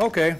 Okay.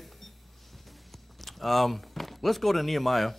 Um, let's go to Nehemiah.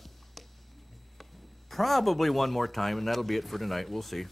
Probably one more time, and that'll be it for tonight. We'll see.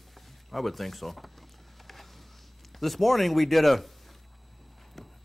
I would think so. This morning we did a.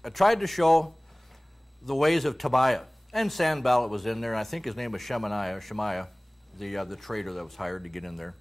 I tried to show the ways of Tobiah, and Sanballat was in there. And I think his name was Shemaiah, Shemaiah, the uh, the trader that was hired to get in there.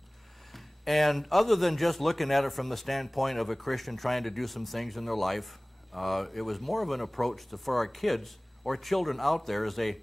And other than just looking at it from the standpoint of a Christian trying to do some things in their life, uh, it was more of an approach to, for our kids or children out there as they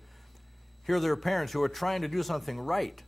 hear their parents who are trying to do something right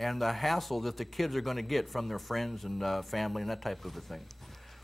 and the hassle that the kids are going to get from their friends and uh, family and that type of a thing.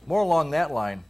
More along that line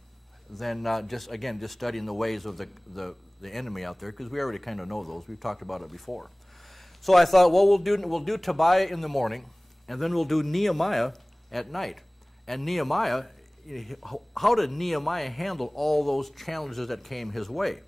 than uh, just, again, just studying the ways of the, the, the enemy out there because we already kind of know those. We've talked about it before. So I thought, well, we'll do, we'll do Tobiah in the morning and then we'll do Nehemiah at night. And Nehemiah, how did Nehemiah handle all those challenges that came his way?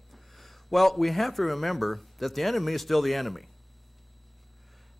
Well, we have to remember that the enemy is still the enemy.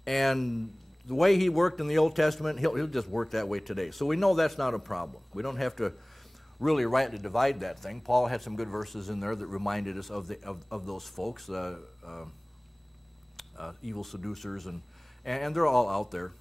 And the way he worked in the Old Testament, he'll, he'll just work that way today. So we know that's not a problem. We don't have to really rightly divide that thing. Paul had some good verses in there that reminded us of, the, of, of those folks, uh, uh, uh, evil seducers, and, and they're all out there.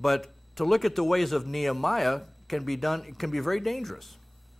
But to look at the ways of Nehemiah can be done it can be very dangerous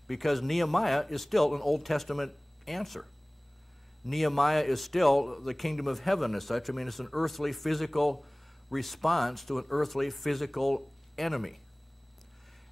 because Nehemiah is still an Old Testament answer. Nehemiah is still the kingdom of heaven as such. I mean, it's an earthly, physical response to an earthly, physical enemy.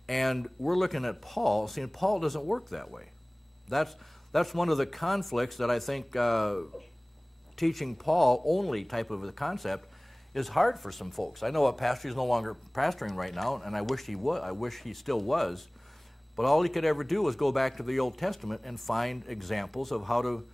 And we're looking at Paul, seeing Paul doesn't work that way. That's, that's one of the conflicts that I think uh, teaching Paul only type of a concept is hard for some folks. I know a pastor is no longer pastoring right now, and I wish he would. I wish he still was. But all he could ever do was go back to the Old Testament and find examples of how to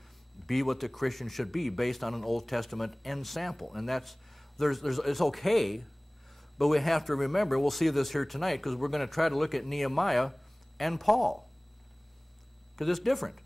be what the Christian should be based on an Old Testament ensample. And that's there's, there's, it's okay, but we have to remember, we'll see this here tonight, because we're going to try to look at Nehemiah and Paul, because it's different.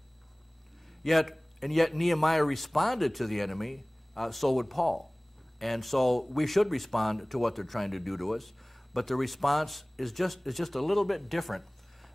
Yet, and yet Nehemiah responded to the enemy, uh, so would Paul. And so we should respond to what they're trying to do to us, but the response is just, is just a little bit different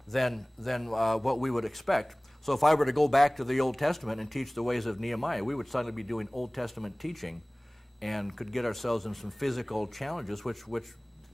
than, than uh, what we would expect. So if I were to go back to the Old Testament and teach the ways of Nehemiah, we would suddenly be doing Old Testament teaching and could get ourselves in some physical challenges, which, which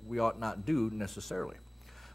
we ought not do necessarily.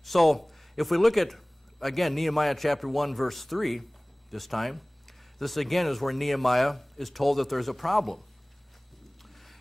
So if we look at, again, Nehemiah chapter 1, verse 3, this time, this again is where Nehemiah is told that there's a problem.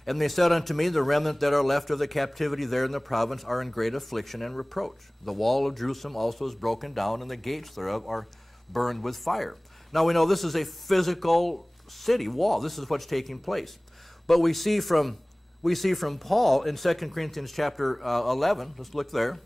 And they said unto me, The remnant that are left of the captivity there in the province are in great affliction and reproach. The wall of Jerusalem also is broken down, and the gates thereof are burned with fire. Now we know this is a physical city wall. This is what's taking place. But we see from we see from Paul in 2 Corinthians chapter uh, 11. Let's look there.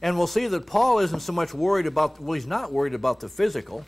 And we'll see that Paul isn't so much worried about, well, he's not worried about the physical,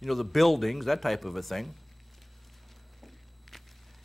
you know, the buildings, that type of a thing.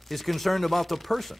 He's concerned about the person.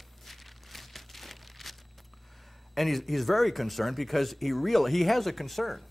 And he's, he's very concerned because he real he has a concern.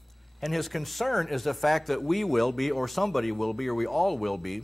And his concern is the fact that we will be, or somebody will be, or we all will be,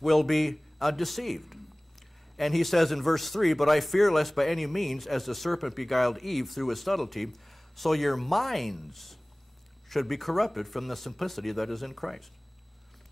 will be uh, deceived. And he says in verse 3 But I fear lest by any means, as the serpent beguiled Eve through his subtlety, so your minds should be corrupted from the simplicity that is in Christ.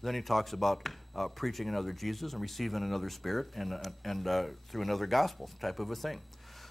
Then he talks about uh, preaching another Jesus and receiving another spirit and, uh, and uh, through another gospel type of a thing.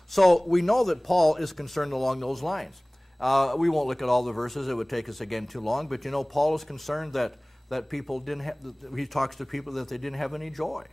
So we know that Paul is concerned along those lines. Uh, we won't look at all the verses, it would take us again too long, but you know, Paul is concerned that, that people didn't have, he talks to people that they didn't have any joy.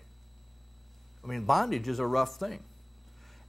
I mean, bondage is a rough thing.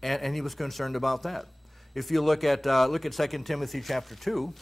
And, and he was concerned about that. If you look at, uh, look at 2 Timothy chapter 2,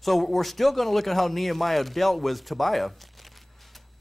so we're still going to look at how Nehemiah dealt with Tobiah,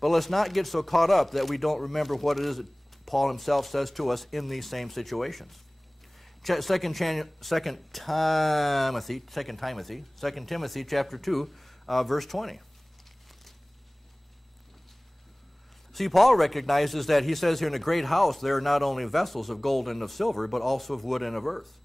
but let's not get so caught up that we don't remember what it is that Paul himself says to us in these same situations. Second, second Timothy, Second Timothy, Second Timothy, chapter two, uh, verse twenty. See, Paul recognizes that he says here in a great house there are not only vessels of gold and of silver, but also of wood and of earth.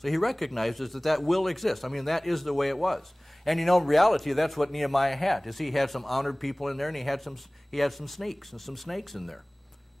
So he recognizes that that will exist. I mean, that is the way it was. And you know, in reality, that's what Nehemiah had. Is he had some honored people in there, and he had some he had some sneaks and some snakes in there,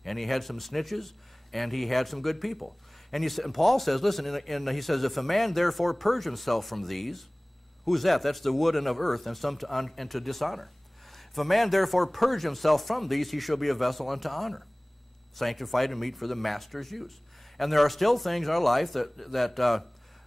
and he had some snitches, and he had some good people. And, he, and Paul says, listen, and he says, if a man therefore purge himself from these, who's that? That's the wood and of earth, and some to, and to dishonor. If a man therefore purge himself from these, he shall be a vessel unto honor, sanctified and meet for the master's use. And there are still things in our life that, that uh,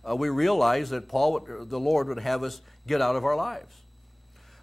uh, we realize that Paul, would, the Lord, would have us get out of our lives.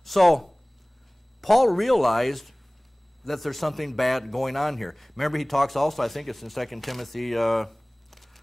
So, Paul realized that there's something bad going on here. Remember, he talks also, I think it's in 2 Timothy, uh,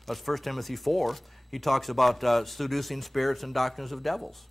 that's 1 Timothy 4, he talks about uh, seducing spirits and doctrines of devils.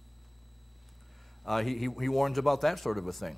Uh, he, he, he, warns about that sort of a thing.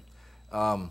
Um,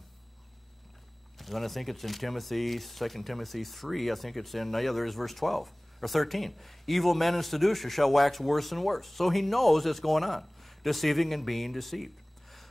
and I think it's in Timothy, 2 Timothy 3, I think it's in, uh, yeah, there is verse 12, or 13. Evil men and seducers shall wax worse and worse. So he knows it's going on, deceiving and being deceived.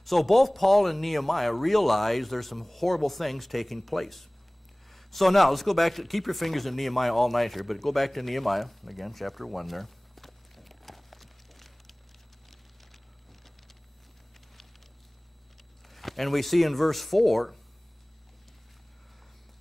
So both Paul and Nehemiah realize there's some horrible things taking place. So now let's go back to keep your fingers in Nehemiah all night here, but go back to Nehemiah again, chapter 1 there. And we see in verse 4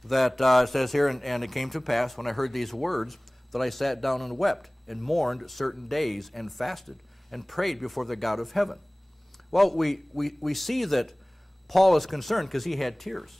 that uh, says here, and, and it came to pass when I heard these words that I sat down and wept and mourned certain days and fasted and prayed before the God of heaven. Well, we, we, we see that Paul is concerned because he had tears.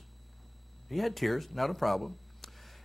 He had tears, not a problem.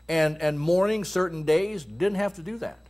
And, and mourning certain days, didn't have to do that.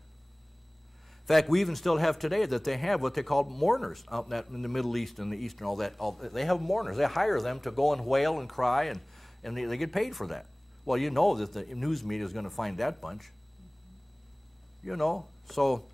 In fact, we even still have today that they have what they call mourners out in, that, in the Middle East and the East and all that. All, they have mourners. They hire them to go and wail and cry, and, and they, they get paid for that. Well, you know that the news media is going to find that bunch. You know, so,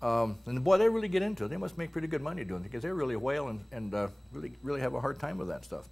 um, and boy, they really get into it. They must make pretty good money doing it because they really wail and, and uh, really, really have a hard time with that stuff.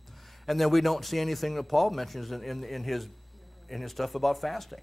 And then we don't see anything that Paul mentions in, in, in his, in his stuff about fasting.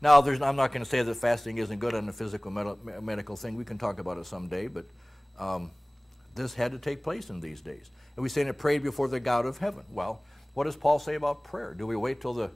Now, I'm not going to say that fasting isn't good on a physical med medical thing. We can talk about it someday, but um, this had to take place in these days. And we say it prayed before the God of heaven. Well, what does Paul say about prayer? Do we wait till the,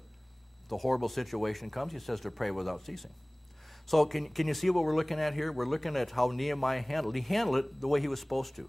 the horrible situation comes? He says to pray without ceasing. So can, can you see what we're looking at here? We're looking at how Nehemiah handled He handled it the way he was supposed to.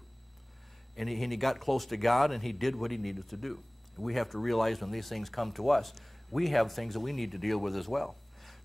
And he, and he got close to God and he did what he needed to do. We have to realize when these things come to us, we have things that we need to deal with as well.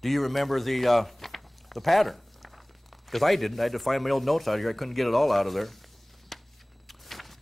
Do you remember the, uh, the pattern? Because I didn't. I had to find my old notes out here. I couldn't get it all out of there.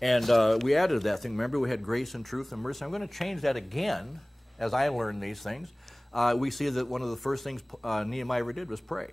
And uh, we added that thing. Remember, we had grace and truth and mercy. I'm going to change that again as I learn these things. Uh, we see that one of the first things uh, Nehemiah ever did was pray.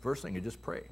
First thing, you just pray.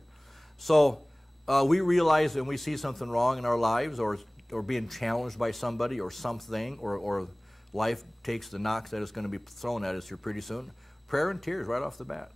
So uh, we realize when we see something wrong in our lives or, or being challenged by somebody or something or, or life takes the knocks that it's going to be thrown at us here pretty soon, prayer and tears right off the bat.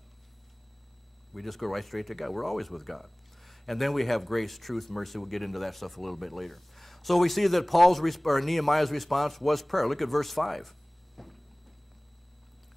We just go right straight to God. We're always with God. And then we have grace, truth, mercy. We'll get into that stuff a little bit later. So we see that Paul's or Nehemiah's response was prayer. Look at verse 5.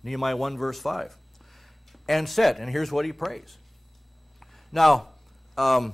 Nehemiah 1, verse 5. And said, and here's what he prays. Now, um,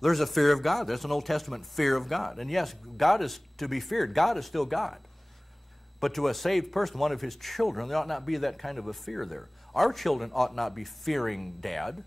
there's a fear of God. There's an Old Testament fear of God. And yes, God is to be feared. God is still God. But to a saved person, one of his children, there ought not be that kind of a fear there. Our children ought not be fearing dad.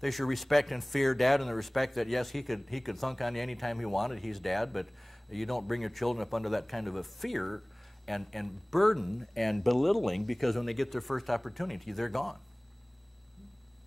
They should respect and fear dad in the respect that, yes, he could, he could thunk on you anytime he wanted. He's dad, but you don't bring your children up under that kind of a fear and, and burden and belittling because when they get their first opportunity, they're gone.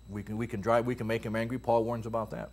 We can, we can drive, we can make them angry. Paul warns about that.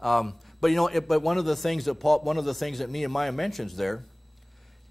Um, but you know, it, but one of the things that Paul, one of the things that Nehemiah mentions there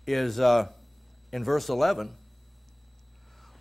is uh, in verse 11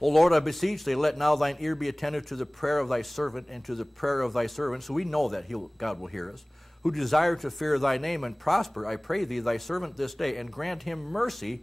O Lord, I beseech thee, let now thine ear be attentive to the prayer of thy servant and to the prayer of thy servant. So we know that God will hear us. Who desire to fear thy name and prosper, I pray thee, thy servant this day, and grant him mercy.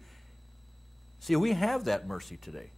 See, we have that mercy today.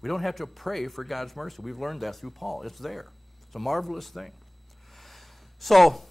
We don't have to pray for God's mercy. We've learned that through Paul. It's there. It's a marvelous thing. So,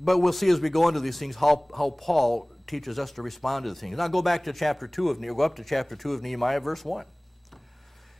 but we'll see as we go into these things how, how Paul teaches us to respond to the things. Now go back to chapter 2 of Nehemiah, go up to chapter 2 of Nehemiah, verse 1.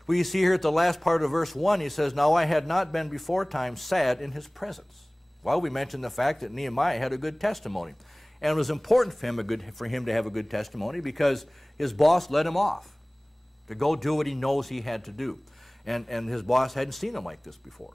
We see here at the last part of verse 1, he says, Now I had not been before time sad in his presence. Well, we mentioned the fact that Nehemiah had a good testimony. And it was important for him, a good, for him to have a good testimony because his boss let him off to go do what he knows he had to do. And, and his boss hadn't seen him like this before.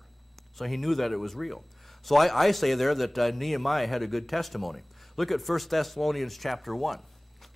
So he knew that it was real. So I, I say there that uh, Nehemiah had a good testimony. Look at 1 Thessalonians chapter 1.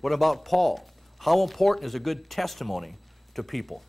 What about Paul? How important is a good testimony to people?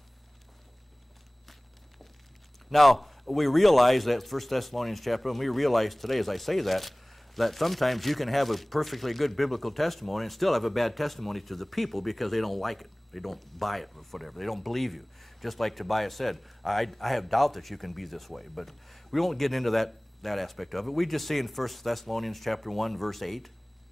Now, we realize that 1 Thessalonians chapter, and we realize today as I say that, that sometimes you can have a perfectly good biblical testimony and still have a bad testimony to the people because they don't like it. They don't buy it or whatever. They don't believe you. Just like Tobiah said, I, I have doubt that you can be this way. But we won't get into that, that aspect of it. We just see in 1 Thessalonians chapter 1, verse 8,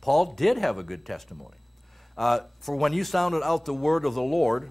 Paul did have a good testimony. Uh, for when you sounded out the word of the Lord,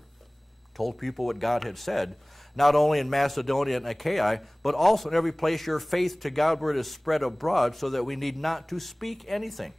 told people what God had said, not only in Macedonia and Achaia, but also in every place your faith to Godward is spread abroad, so that we need not to speak anything.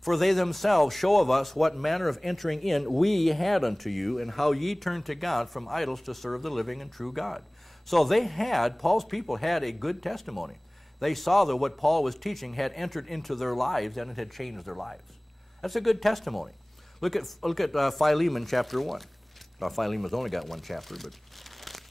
For they themselves show of us what manner of entering in we had unto you, and how ye turned to God from idols to serve the living and true God. So they had, Paul's people had a good testimony. They saw that what Paul was teaching had entered into their lives and it had changed their lives. That's a good testimony. Look at, look at uh, Philemon chapter 1. Now, Philemon's only got one chapter, but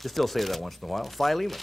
you still say that once in a while. Philemon.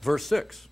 Verse 6.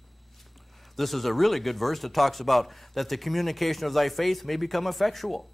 This is a really good verse that talks about that the communication of thy faith may become effectual.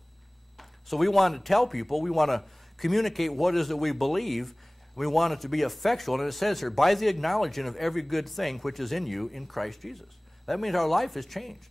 So we want to tell people, we want to communicate what is that we believe. We want it to be effectual. And it says here, by the acknowledging of every good thing which is in you in Christ Jesus. That means our life has changed.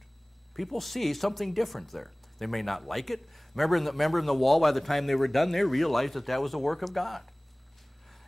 People see something different there. They may not like it. Remember in the, remember in the wall, by the time they were done, they realized that that was the work of God.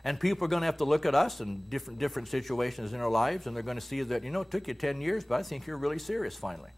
And people are going to have to look at us in different, different situations in our lives, and they're going to see that, you know, it took you 10 years, but I think you're really serious finally.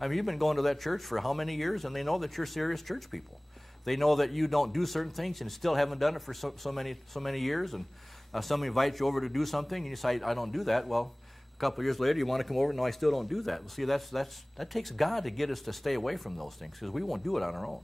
I mean, you've been going to that church for how many years, and they know that you're serious church people. They know that you don't do certain things and still haven't done it for so, so many, so many years, and uh, somebody invites you over to do something, and you say, I don't do that. Well, a couple years later, you want to come over, no, I still don't do that. Well, see, that's, that's, that takes God to get us to stay away from those things, because we won't do it on our own.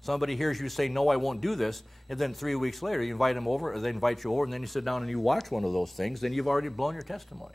Somebody hears you say, No, I won't do this, and then three weeks later you invite them over, or they invite you over, and then you sit down and you watch one of those things, then you've already blown your testimony.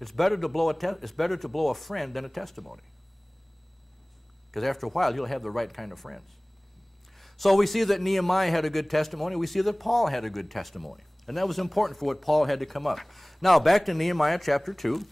It's better to blow a, te- it's better to blow a friend than a testimony. Because after a while, you'll have the right kind of friends. So we see that Nehemiah had a good testimony. We see that Paul had a good testimony. And that was important for what Paul had to come up. Now, back to Nehemiah chapter 2.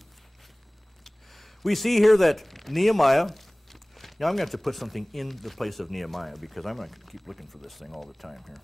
We see here that Nehemiah now I'm going to have to put something in the place of Nehemiah because I'm going to keep looking for this thing all the time here.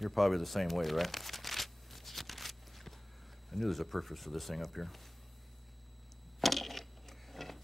You're probably the same way, right? I knew there was a purpose for this thing up here.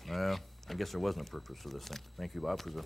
Well, I guess there wasn't a purpose for this thing. Thank you, Bob, for the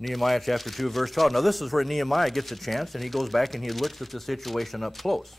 Nehemiah chapter 2, verse 12. Now, this is where Nehemiah gets a chance, and he goes back and he looks at the situation up close.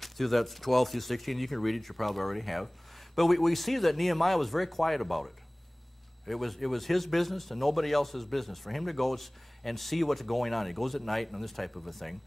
Through that 12 through 16, you can read it, you probably already have. But we, we see that Nehemiah was very quiet about it. It was, it was his business and nobody else's business for him to go and see what's going on. He goes at night and this type of a thing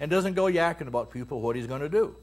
and doesn't go yakking about people what he's going to do.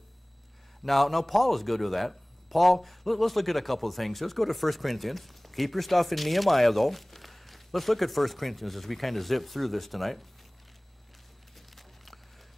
Now, now Paul is good with that. Paul, let, us look at a couple of things. Let's go to 1 Corinthians. Keep your stuff in Nehemiah, though. Let's look at 1 Corinthians as we kind of zip through this tonight.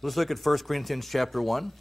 Let's look at 1 Corinthians chapter 1.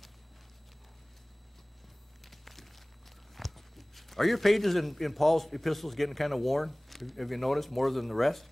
Are your pages in, in Paul's epistles getting kind of worn? Have you noticed more than the rest?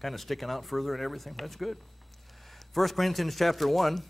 Kind of sticking out further and everything? That's good. 1 Corinthians chapter 1,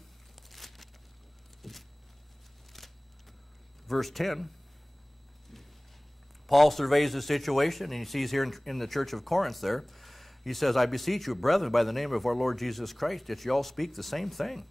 verse 10. Paul surveys the situation, and he sees here in, in, the church of Corinth there, he says, I beseech you, brethren, by the name of our Lord Jesus Christ, that you all speak the same thing,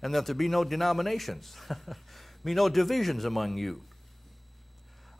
and that there be no denominations, be no divisions among you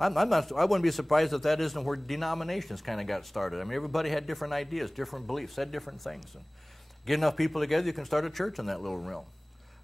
I'm, I'm, not, I wouldn't be surprised if that isn't where denominations kind of got started. I mean, everybody had different ideas, different beliefs, said different things. And get enough people together, you can start a church in that little realm.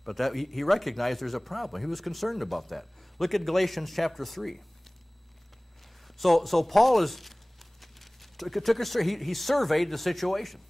But that, he, he recognized there's a problem. He was concerned about that. Look at Galatians chapter 3. So, so Paul is, took, took he, he surveyed the situation.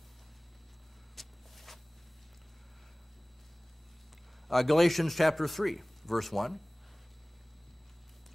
Uh, Galatians chapter 3, verse 1.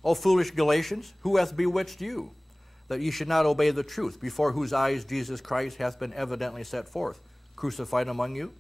O foolish Galatians, who hath bewitched you, that ye should not obey the truth, before whose eyes Jesus Christ hath been evidently set forth, crucified among you?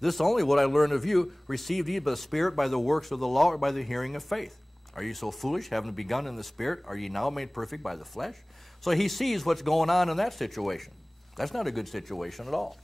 This only would I learn of you, received ye the Spirit by the works of the law or by the hearing of faith? Are you so foolish, having begun in the Spirit, are ye now made perfect by the flesh? So he sees what's going on in that situation. That's not a good situation at all.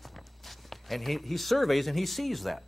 And he, he surveys and he sees that.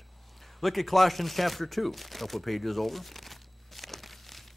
Look at Colossians chapter 2, a couple pages over.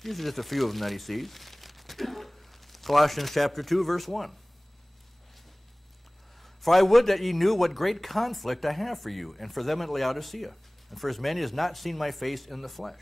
These are just a few of them that he sees. Colossians chapter 2, verse 1. For I would that ye knew what great conflict I have for you, and for them at Laodicea, and for as many as not seen my face in the flesh,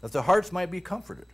that the hearts might be comforted.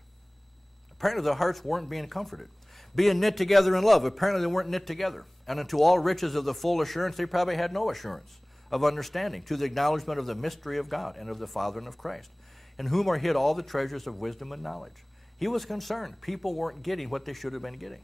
Apparently, the hearts weren't being comforted. Being knit together in love, apparently, they weren't knit together. And unto all riches of the full assurance, they probably had no assurance of understanding, to the acknowledgement of the mystery of God and of the Father and of Christ, in whom are hid all the treasures of wisdom and knowledge. He was concerned. People weren't getting what they should have been getting.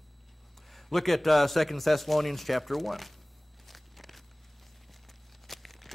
Look at uh, 2 Thessalonians chapter 1.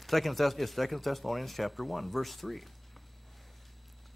2 Thess- 2 Thessalonians chapter 1, verse 3.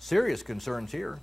Serious concerns here.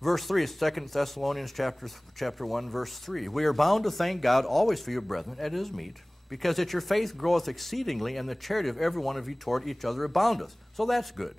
Verse 3 is 2 Thessalonians chapter, chapter 1, verse 3. We are bound to thank God always for you, brethren, at his meat, because that your faith groweth exceedingly, and the charity of every one of you toward each other aboundeth. So that's good.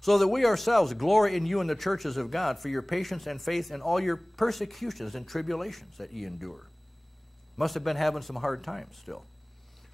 So that we ourselves glory in you and the churches of God for your patience and faith in all your persecutions and tribulations that ye endure. Must have been having some hard times still.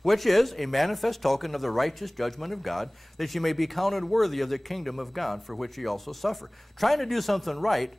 Which is a manifest token of the righteous judgment of God, that ye may be counted worthy of the kingdom of God, for which ye also suffer. Trying to do something right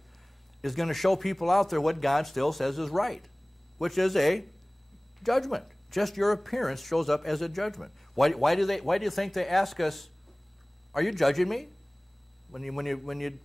is going to show people out there what God still says is right, which is a judgment. Just your appearance shows up as a judgment. Why, why, do, they, why do you think they ask us, Are you judging me? When you, when you, when you,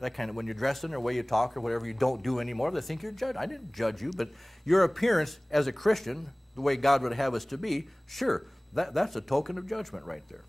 that kind of, when you're dressing or way you talk or whatever you don't do anymore, they think you're judged. I didn't judge you, but your appearance as a Christian, the way God would have us to be, sure, that, that's a token of judgment right there.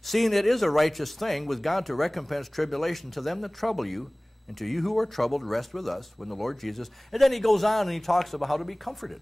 Seeing it is a righteous thing with God to recompense tribulation to them that trouble you, and to you who are troubled, rest with us when the Lord Jesus. And then he goes on and he talks about how to be comforted.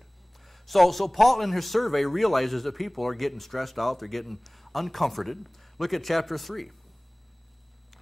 So, so Paul in his survey realizes that people are getting stressed out, they're getting uncomforted. Look at chapter 3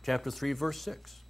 chapter 3, verse 6.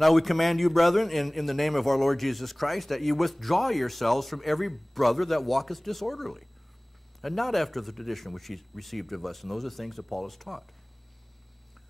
Now we command you, brethren, in, in the name of our Lord Jesus Christ, that ye withdraw yourselves from every brother that walketh disorderly, and not after the tradition which ye received of us. And those are things that Paul has taught.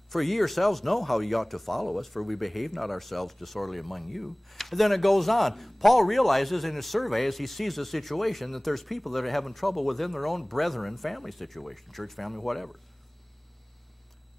For ye yourselves know how ye ought to follow us, for we behave not ourselves disorderly among you. And then it goes on. Paul realizes in his survey, as he sees the situation, that there's people that are having trouble within their own brethren family situation, church family, whatever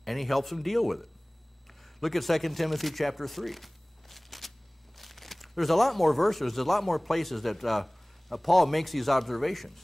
and he helps them deal with it. Look at 2 Timothy chapter 3. There's a lot more verses, there's a lot more places that uh, uh, Paul makes these observations.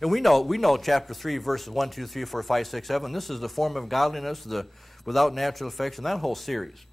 And we know, we know chapter 3, verses 1, 2, 3, 4, 5, 6, 7. This is the form of godliness, the without natural affection, that whole series.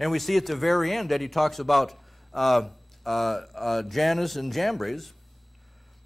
And we see at the very end that he talks about uh, uh, uh Jannes and Jambres,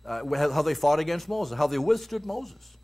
uh, how they fought against Moses, how they withstood Moses.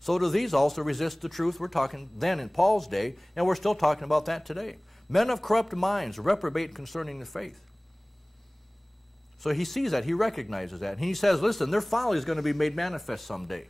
So do these also resist the truth. We're talking then in Paul's day, and we're still talking about that today. Men of corrupt minds reprobate concerning the faith. So he sees that, he recognizes that, and he says, listen, their folly is going to be made manifest someday.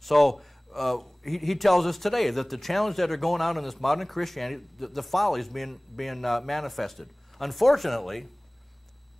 So uh, he, he, tells us today that the challenge that are going on in this modern Christianity, the, the folly is being, being uh, manifested. Unfortunately,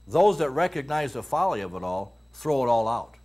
those that recognize the folly of it all throw it all out.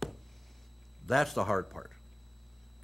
That's the hard part.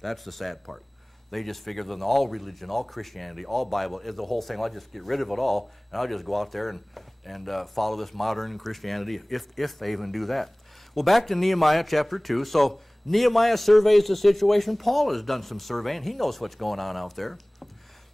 That's the sad part. They just figure that all religion, all Christianity, all Bible is the whole thing. I'll just get rid of it all, and I'll just go out there and, and uh, follow this modern Christianity, if, if they even do that. Well, back to Nehemiah chapter 2. So Nehemiah surveys the situation. Paul has done some surveying. He knows what's going on out there.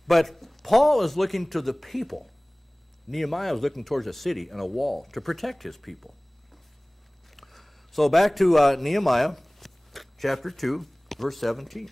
But Paul is looking to the people. Nehemiah is looking towards a city and a wall to protect his people. So back to uh, Nehemiah chapter 2, verse 17.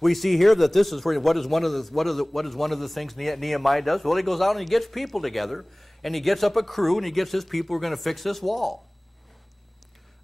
We see here that this is where, what is one of the what, the, what is one of the things Nehemiah does? Well, he goes out and he gets people together, and he gets up a crew, and he gets his people who are going to fix this wall.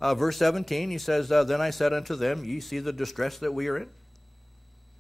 Uh, verse 17, he says, uh, Then I said unto them, Ye see the distress that we are in?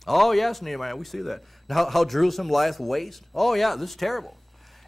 Oh, yes, Nehemiah, we see that. How, how Jerusalem lieth waste? Oh, yeah, this is terrible.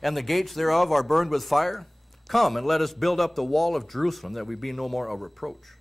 And the gates thereof are burned with fire. Come, and let us build up the wall of Jerusalem, that we be no more a reproach.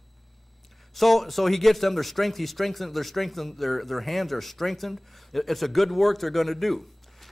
So, so he gets them their strength. He strengthened their strengthened their their hands are strengthened. It's a good work they're going to do.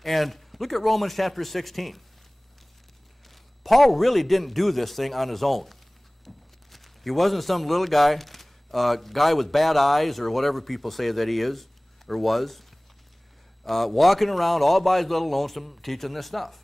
And look at Romans chapter 16. Paul really didn't do this thing on his own. He wasn't some little guy, uh, guy with bad eyes or whatever people say that he is or was, uh, walking around all by his little lonesome teaching this stuff.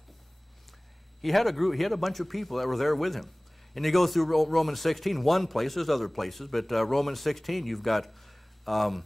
He had a group. He had a bunch of people that were there with him. And you go through Romans 16, one place, there's other places, but uh, Romans 16, you've got um,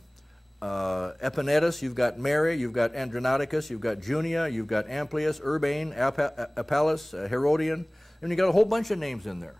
uh, Epaenetus, you've got Mary, you've got Andronicus, you've got Junia, you've got Amplius, Urbane, Apelles, uh, Herodion, and you've got a whole bunch of names in there.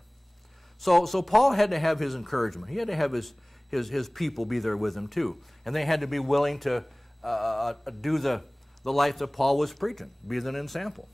So, so Paul had to have his encouragement. He had to have his, his, his people be there with him too. And they had to be willing to uh, uh do the, the life that Paul was preaching, be an example.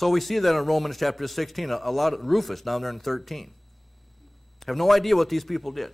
So we see that in Romans chapter 16, a, lot of Rufus down there in 13. Have no idea what these people did.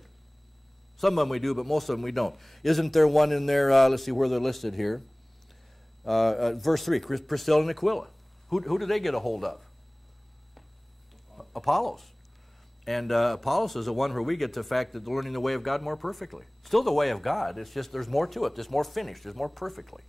Some of them we do, but most of them we don't. Isn't there one in there? Uh, let's see where they're listed here. Uh, uh, verse 3 Priscilla and Aquila. Who, who did they get a hold of? Apollos. And uh, Apollos is the one where we get the fact that they're learning the way of God more perfectly. Still the way of God. It's just there's more to it. There's more finished. There's more perfectly.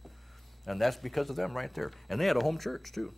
And that's because of them right there. And they had a home church too.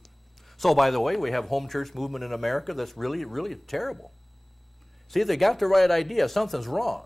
So by the way, we have home church movement in America that's really, really terrible. See, they got the right idea. Something's wrong.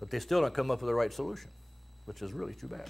But they still don't come up with the right solution, which is really too bad.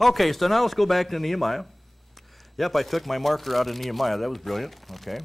Okay, so now let's go back to Nehemiah. Yep, I took my marker out of Nehemiah. That was brilliant. Okay.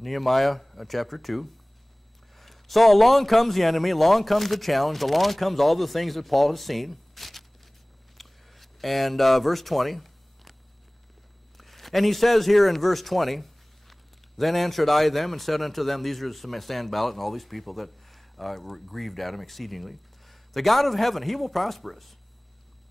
Nehemiah uh, chapter 2. So along comes the enemy, along comes the challenge, along comes all the things that Paul has seen. And uh, verse 20. And he says here in verse 20, Then answered I them and said unto them, These are the Sanballat and all these people that uh, grieved at him exceedingly. The God of heaven, he will prosper us.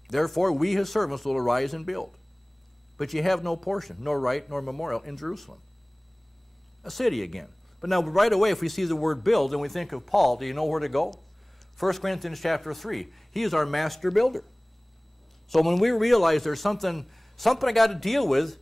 Therefore, we, his servants, will arise and build. But ye have no portion, nor right, nor memorial in Jerusalem. A city again. But now, right away, if we see the word build and we think of Paul, do you know where to go? 1 Corinthians chapter 3. He is our master builder. So when we realize there's something, something I got to deal with,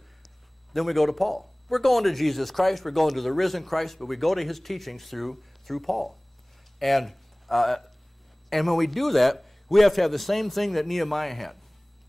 then we go to Paul. We're going to Jesus Christ, we're going to the risen Christ, but we go to his teachings through, through Paul. And, uh, and when we do that, we have to have the same thing that Nehemiah had.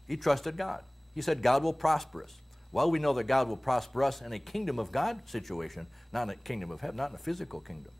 He trusted God. He said, God will prosper us. Well, we know that God will prosper us in a kingdom of God situation, not in a kingdom of heaven, not in a physical kingdom.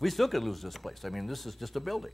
We still could lose this place. I mean, this is just a building.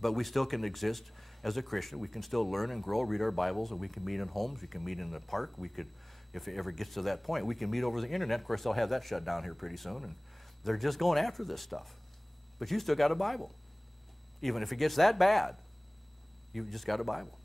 But we still can exist as a Christian. We can still learn and grow, read our Bibles, and we can meet in homes. We can meet in the park. We could, if it ever gets to that point, we can meet over the internet. Of course, they'll have that shut down here pretty soon. And they're just going after this stuff. But you still got a Bible. Even if it gets that bad, you've just got a Bible.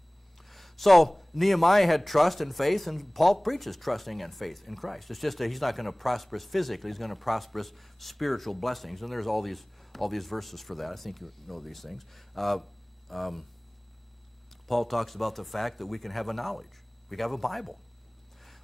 So Nehemiah had trust and faith, and Paul preaches trusting and faith in Christ. It's just that he's not going to prosper us physically; he's going to prosper us spiritual blessings. And there's all these all these verses for that. I think you know these things. Uh, um, Paul talks about the fact that we can have a knowledge. We have a Bible.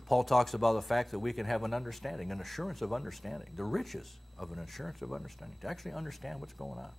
Paul talks about the fact that we can have an understanding, an assurance of understanding, the riches of an assurance of understanding, to actually understand what's going on.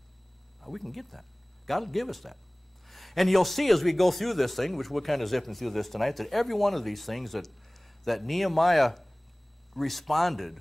Uh, we can get that. God will give us that. And you'll see as we go through this thing, which we're kind of zipping through this tonight, that every one of these things that, that Nehemiah responded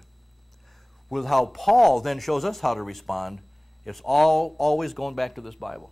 with how Paul then shows us how to respond, it's all always going back to this Bible.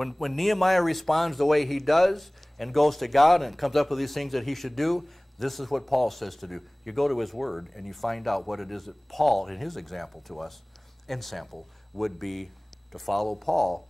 When, when Nehemiah responds the way he does and goes to God and comes up with these things that he should do, this is what Paul says to do. You go to his word and you find out what it is that Paul, in his example to us, example, would be to follow Paul.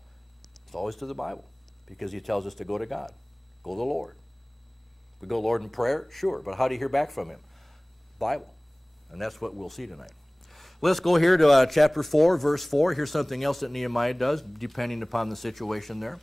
It's always to the Bible because he tells us to go to God, go to the Lord. We go Lord in prayer, sure, but how do you hear back from him? Bible. And that's what we'll see tonight. Let's go here to uh, chapter 4, verse 4. Here's something else that Nehemiah does, depending upon the situation there.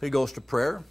He goes to prayer.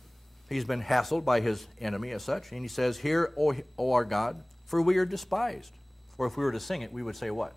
He's been hassled by his enemy as such. And he says, Hear, o, o our God, for we are despised. Or if we were to sing it, we would say what?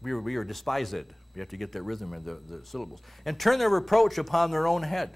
We are, we are despised. We have to get that rhythm in the, the syllables. And turn their reproach upon their own head.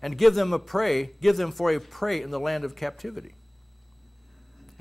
And give them a prey, give them for a prey in the land of captivity.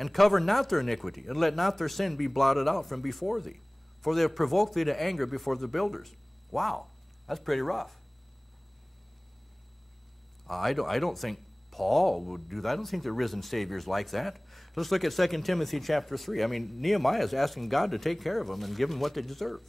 And cover not their iniquity, and let not their sin be blotted out from before thee. For they have provoked thee to anger before the builders. Wow, that's pretty rough. I don't, I don't think Paul would do that. I don't think the risen Savior's like that. Let's look at 2 Timothy chapter 3. I mean, Nehemiah is asking God to take care of them and give them what they deserve.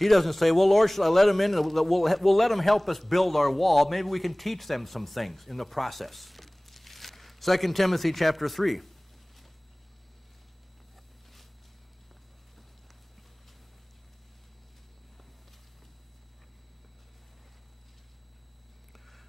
He doesn't say, well, Lord, should I let them in? We'll, we'll let them help us build our wall. Maybe we can teach them some things in the process. 2 Timothy chapter 3.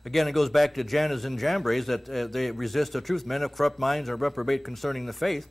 Again, it goes back to Jannes and Jambres that uh, they resist the truth. Men of corrupt minds are reprobate concerning the faith.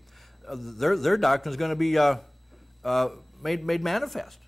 Uh, their, their doctrine is going to be uh, uh, made, made manifest.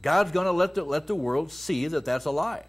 God's going to let the, let the world see that that's a lie.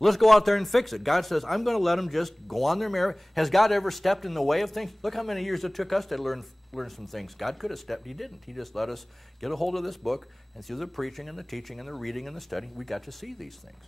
Let's go out there and fix it. God says, I'm going to let them just go on their merry. Has God ever stepped in the way of things? Look how many years it took us to learn, learn some things. God could have stepped, He didn't. He just let us get a hold of this book, and through the preaching and the teaching and the reading and the study, we got to see these things.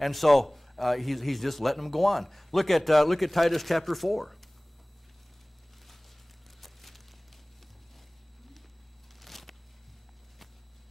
And so uh, he's, he's just letting them go on. Look at, uh, look at Titus chapter 4.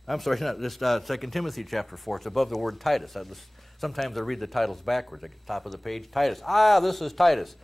I'm sorry, not just uh, 2 Timothy chapter 4. It's above the word Titus. I just, sometimes I read the titles backwards at the top of the page. Titus. Ah, this is Titus.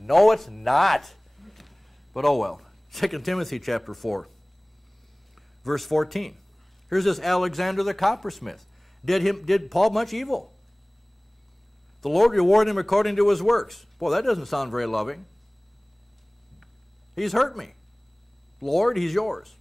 No, it's not. But oh well. 2 Timothy chapter 4, verse 14. Here's this Alexander the coppersmith. Did, him, did Paul much evil? The Lord reward him according to his works. Boy, that doesn't sound very loving. He's hurt me. Lord, he's yours.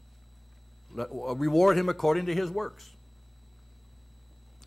Uh, reward him according to his works.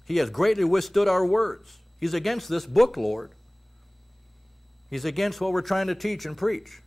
He has greatly withstood our words. He's against this book, Lord. He's against what we're trying to teach and preach.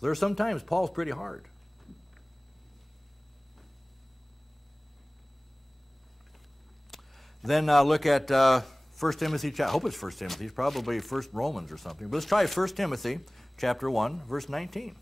There are sometimes Paul's pretty hard. Then uh, look at uh, 1 Timothy. I hope it's 1 Timothy. It's probably 1 Romans or something. But let's try 1 Timothy chapter 1, verse 19.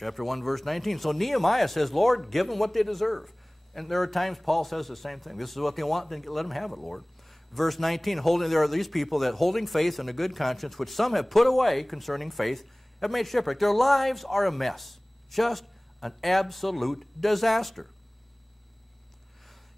Chapter 1, verse 19. So Nehemiah says, Lord, give them what they deserve. And there are times Paul says the same thing. This is what they want, then let them have it, Lord. Verse 19, holding, there are these people that holding faith and a good conscience, which some have put away concerning faith, have made shipwreck. Their lives are a mess, just an absolute disaster.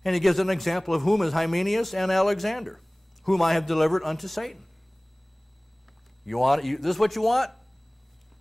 And he gives an example of whom is Hymenaeus and Alexander, whom I have delivered unto Satan. You want you, this is what you want?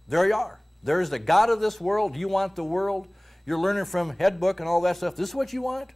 There you are. There's the God of this world. You want the world. You're learning from headbook and all that stuff. This is what you want?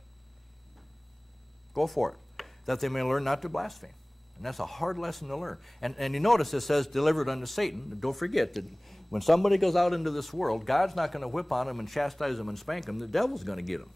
Go for it. That they may learn not to blaspheme. And that's a hard lesson to learn. And, and you notice it says delivered unto Satan. Don't forget that when somebody goes out into this world, God's not going to whip on them and chastise them and spank them. The devil's going to get them.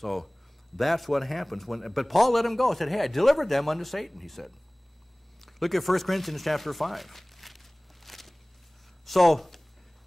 So that's what happens. when. But Paul let him go. He said, hey, I delivered them unto Satan, he said. Look at 1 Corinthians chapter 5. So,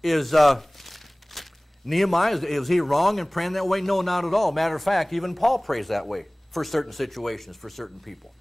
is uh, Nehemiah, is, he wrong in praying that way? No, not at all. Matter of fact, even Paul prays that way for certain situations, for certain people.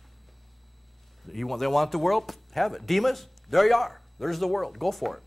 You want, they want the world? Have it. Demas, there you are. There's the world. Go for it.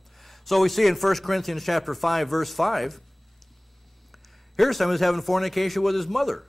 So we see in 1 Corinthians chapter 5, verse 5, here's someone who's having fornication with his mother.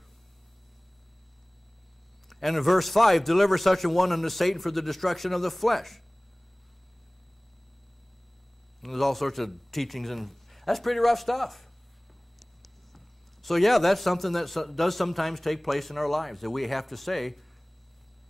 And in verse 5, deliver such a one unto Satan for the destruction of the flesh there's all sorts of teachings, and that's pretty rough stuff. So, yeah, that's something that does sometimes take place in our lives that we have to say,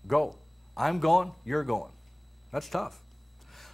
go. I'm going, you're going. That's tough.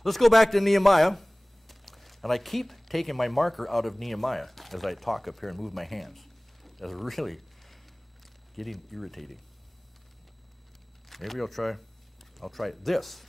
Let's go back to Nehemiah. And I keep taking my marker out of Nehemiah as I talk up here and move my hands. That's really getting irritating. Maybe I'll try, I'll try this.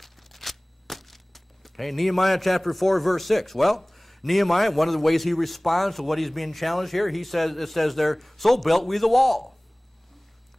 Okay, Nehemiah chapter 4, verse 6. Well, Nehemiah, one of the ways he responds to what he's being challenged here, he says, it says there, So built we the wall.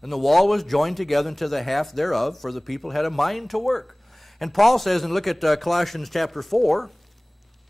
And the wall was joined together into the half thereof, for the people had a mind to work. And Paul says, and look at uh, Colossians chapter 4.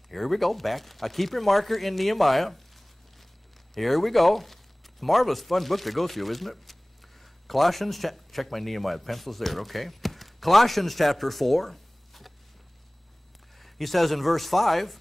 Here we go, back. I keep your marker in Nehemiah. Here we go. Marvelous, fun book to go through, isn't it? Colossians, check my Nehemiah pencils there, okay. Colossians chapter 4. He says in verse 5,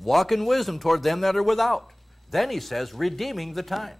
walk in wisdom toward them that are without. Then he says, redeeming the time.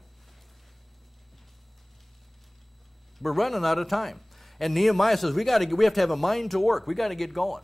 We're running out of time. And Nehemiah says, we, gotta, we have to have a mind to work. we got to get going.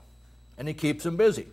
And he keeps them busy.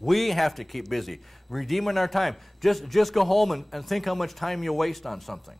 We have to keep busy, redeeming our time. Just, just go home and, and think how much time you waste on something.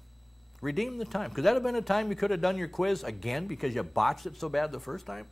Redeem the time. Could that have been a time you could have done your quiz again because you botched it so bad the first time?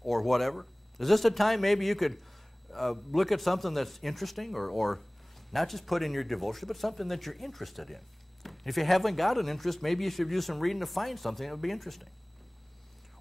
Or whatever? Is this a time maybe you could uh, look at something that's interesting or, or not just put in your devotion, but something that you're interested in? If you haven't got an interest, maybe you should do some reading to find something that would be interesting.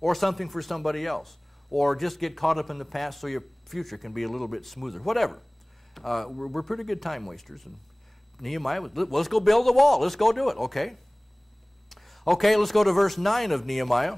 Or something for somebody else. Or just get caught up in the past so your future can be a little bit smoother. Whatever. Uh, we're, we're, pretty good time wasters. And Nehemiah was, let's go build the wall. Let's go do it. Okay. Okay, let's go to verse 9 of Nehemiah.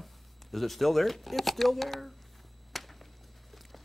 Is it still there? It's still there.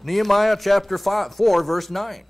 Nehemiah chapter five, 4, verse 9.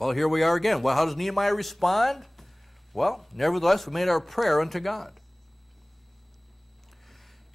Well, here we are again. Well, how does Nehemiah respond? Well, nevertheless, we made our prayer unto God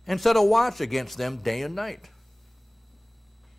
and set a watch against them day and night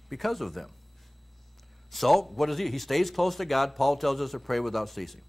because of them. So, what does he? He stays close to God. Paul tells us to pray without ceasing.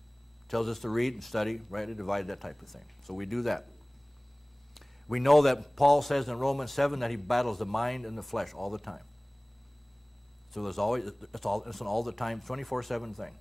Tells us to read and study, rightly divide, that type of thing. So we do that. We know that Paul says in Romans 7 that he battles the mind and the flesh all the time. So there's always it's all it's an all the time 24/7 thing.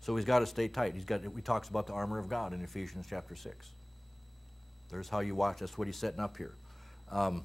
So he's got to stay tight. He's got he talks about the armor of God in Ephesians chapter 6. There's how you watch. That's what he's setting up here. Um,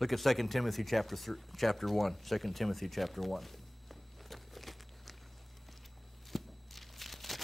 look at 2 Timothy chapter chapter 1. 2 Timothy chapter 1.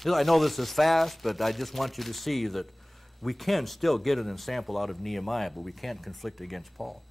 I know this is fast, but I just want you to see that we can still get an example out of Nehemiah, but we can't conflict against Paul.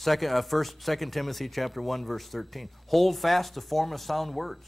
Second, uh, first, Second Timothy chapter one, verse thirteen. Hold fast the form of sound words.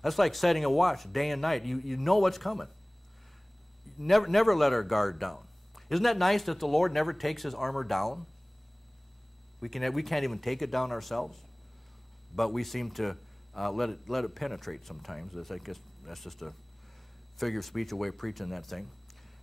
That's like setting a watch day and night. You, you know what's coming. Never, never let our guard down. Isn't that nice that the Lord never takes his armor down? We, can, we can't even take it down ourselves, but we seem to uh, let, it, let it penetrate sometimes. I guess that's just a figure of speech, a way of preaching that thing.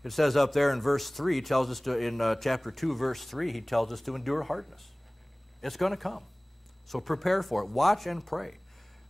It says up there in verse 3, he tells us to, in uh, chapter 2, verse 3, he tells us to endure hardness. It's going to come. So prepare for it. Watch and pray.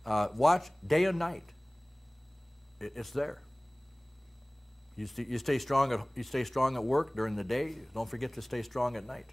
Uh, watch day and night. It, it's there. You, st- you, stay strong at, you stay strong at work during the day. Don't forget to stay strong at night.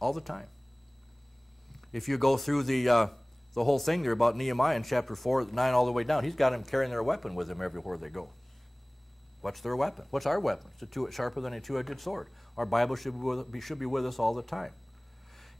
All the time. If you go through the, uh, the whole thing there about Nehemiah in chapter 4, 9 all the way down, he's got them carrying their weapon with them everywhere they go. What's their weapon? What's our weapon? It's a two, sharper than a two-edged sword. Our Bible should be, with, should be with us all the time.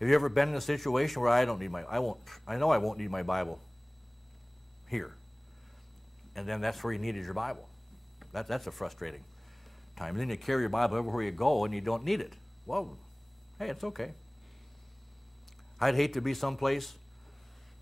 Have you ever been in a situation where I don't need my, I won't, I know I won't need my Bible here. And then that's where you needed your Bible. That, that's a frustrating time. And then you carry your Bible everywhere you go and you don't need it. Well, hey, it's okay. I'd hate to be someplace,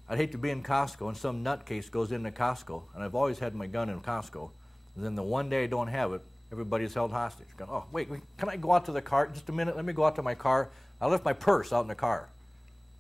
I'd hate to be in Costco and some nutcase goes into Costco, and I've always had my gun in Costco, and then the one day I don't have it, everybody's held hostage. Going, oh, wait, can I go out to the car? Just a minute, let me go out to my car. I left my purse out in the car.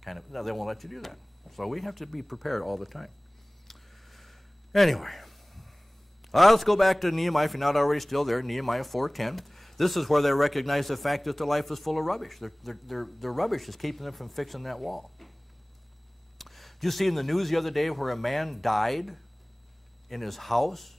Kind of, no, they won't let you do that. So we have to be prepared all the time. Anyway, uh, let's go back to Nehemiah, if you're not already still there, Nehemiah 4.10. This is where they recognize the fact that their life is full of rubbish. Their, their, their, their rubbish is keeping them from fixing that wall. Did you see in the news the other day where a man died in his house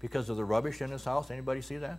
because of the rubbish in his house? Anybody see that?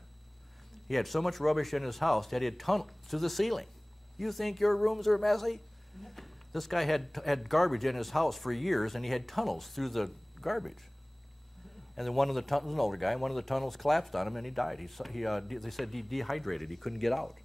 He had so much rubbish in his house that he had tunneled to the ceiling. You think your rooms are messy? This guy had, had garbage in his house for years, and he had tunnels through the garbage. And then one of the tunnels, an older guy, one of the tunnels collapsed on him, and he died. He, he uh, they said he dehydrated. He couldn't get out.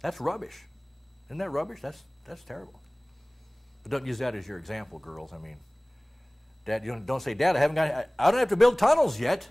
That's rubbish. Isn't that rubbish? That's, that's terrible. But don't use that as your example, girls. I mean, Dad, you don't, say, Dad, I haven't got, I, don't have to build tunnels yet.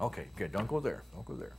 Okay, good. Don't go there. Don't go there.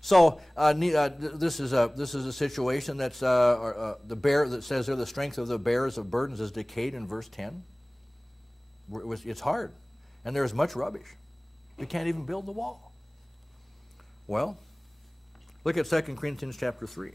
So uh, uh, this is a this is a situation that's uh, uh, the bear that says there the strength of the bearers of burdens is decayed in verse ten. It's hard, and there's much rubbish. We can't even build the wall. Well, look at 2 Corinthians chapter three.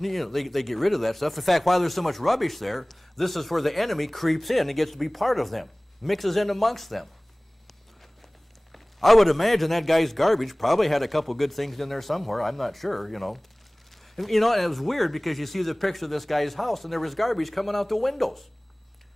You know, they, they get rid of that stuff. In fact, why there's so much rubbish there, this is where the enemy creeps in and gets to be part of them, mixes in amongst them. I would imagine that guy's garbage probably had a couple good things in there somewhere. I'm not sure, you know. You know, and it was weird because you see the picture of this guy's house and there was garbage coming out the windows.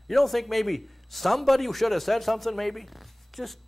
You don't think maybe somebody should have said something, maybe? Just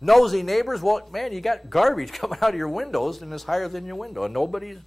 nosy neighbors. Well, man, you got garbage coming out of your windows and it's higher than your window. And nobody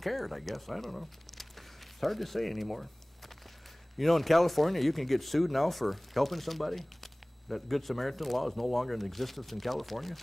cared, I guess. I don't know. It's hard to say anymore. You know, in California, you can get sued now for helping somebody. That Good Samaritan law is no longer in existence in California.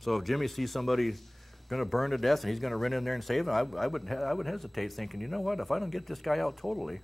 So if Jimmy sees somebody going to burn to death and he's going to run in there and save him, I, I would I would hesitate, thinking, you know what? If I don't get this guy out totally,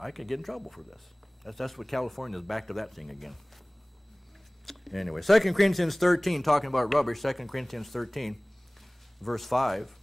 I could get in trouble for this. That's that's what California is back to that thing again. Anyway, 2 Corinthians 13, talking about rubbish. 2 Corinthians 13, verse 5.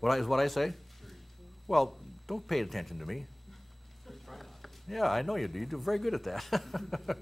What is what I say? Well, don't pay attention to me. Yeah, I know you do. You do very good at that.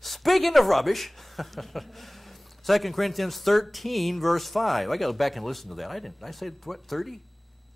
Speaking of rubbish, 2 Corinthians 13, verse 5. I got to go back and listen to that. I didn't. I say what? 30?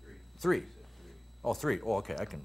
Three. Three. Oh, three. Oh, okay. I can,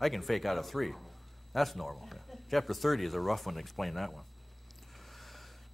I can fake out a three. That's normal. Chapter 30 is a rough one to explain that one.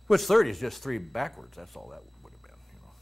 Which 30 is just three backwards. That's all that would have been. You know.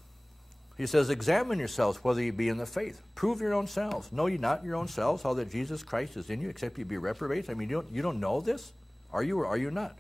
He says, Examine yourselves whether you be in the faith. Prove your own selves. Know ye not your own selves how that Jesus Christ is in you, except you be reprobates? I mean, you don't, you don't know this? Are you or are you not?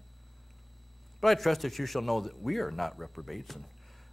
But I trust that you shall know that we are not reprobates and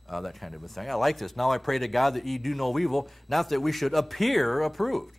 uh, that kind of a thing. I like this. Now I pray to God that ye do no evil, not that we should appear approved.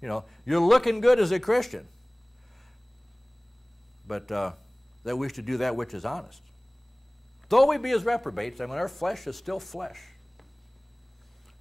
You know, you're looking good as a Christian, but uh, that we should do that which is honest. Though we be as reprobates, I mean, our flesh is still flesh.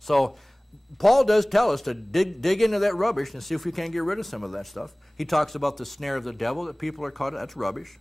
So, Paul does tell us to dig, dig into that rubbish and see if we can't get rid of some of that stuff. He talks about the snare of the devil that people are caught in. That's rubbish.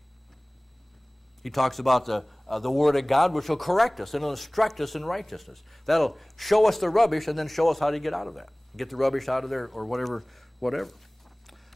He talks about the, uh, the Word of God, which will correct us and instruct us in righteousness. That'll show us the rubbish and then show us how to get out of that. Get the rubbish out of there or whatever, whatever.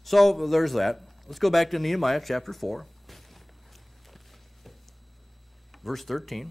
So there's that. Let's go back to Nehemiah chapter 4 verse 13.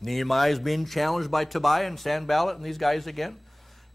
Nehemiah is being challenged by Tobiah and Sanballat and these guys again,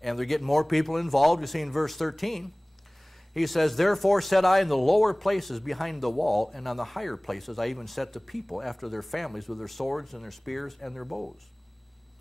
and they're getting more people involved. You see in verse 13, he says, Therefore said I in the lower places behind the wall, and on the higher places I even set the people after their families with their swords and their spears and their bows.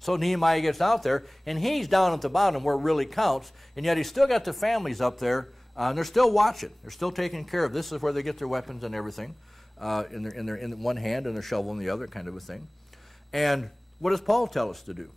So Nehemiah gets out there, and he's down at the bottom where it really counts, and yet he's still got the families up there, uh, and they're still watching. They're still taking care of. This is where they get their weapons and everything uh, in, their, in, their, in one hand and their shovel in the other, kind of a thing. And what does Paul tell us to do?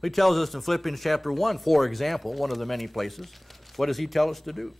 He tells us in Philippians chapter 1, for example, one of the many places, what does he tell us to do?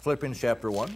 Philippians chapter 1.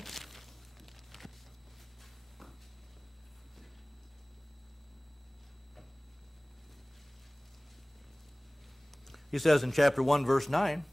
He says in chapter 1, verse 9,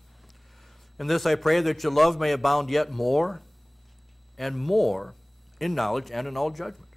In this I pray that your love may abound yet more and more in knowledge and in all judgment,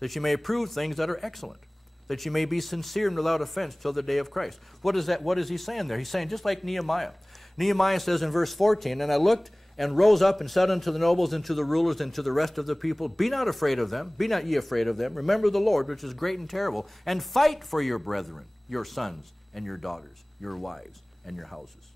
that you may approve things that are excellent, that you may be sincere and without offense till the day of Christ. What is that? What is he saying there? He's saying just like Nehemiah. Nehemiah says in verse 14, And I looked and rose up and said unto the nobles and to the rulers and to the rest of the people, Be not afraid of them, be not ye afraid of them. Remember the Lord, which is great and terrible, and fight for your brethren, your sons and your daughters, your wives and your houses.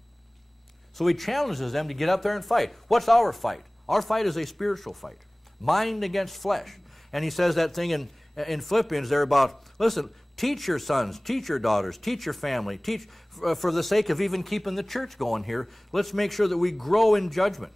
So he challenges them to get up there and fight. What's our fight? Our fight is a spiritual fight mind against flesh. And he says that thing in, in Philippians there about, listen, teach your sons, teach your daughters, teach your family, teach uh, for the sake of even keeping the church going here. Let's make sure that we grow in judgment.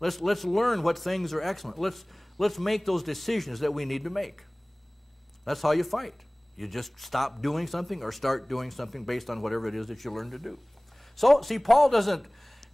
Let's, let's learn what things are excellent. Let's, let's make those decisions that we need to make. That's how you fight. You just stop doing something or start doing something based on whatever it is that you learn to do. So, see, Paul doesn't,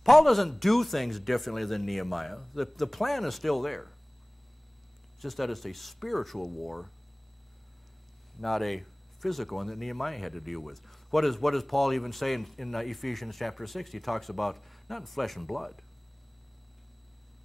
Paul doesn't do things differently than Nehemiah. The, the plan is still there just that it's a spiritual war, not a physical one that Nehemiah had to deal with. What, is, what does Paul even say in, in uh, Ephesians chapter 6? He talks about not flesh and blood,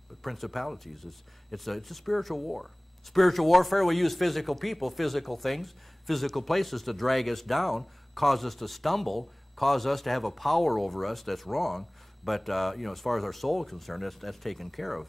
but principalities. It's, it's, a, it's a spiritual war. Spiritual warfare, we use physical people, physical things, physical places to drag us down, cause us to stumble, cause us to have a power over us that's wrong. But uh, you know, as far as our soul is concerned, that's, that's taken care of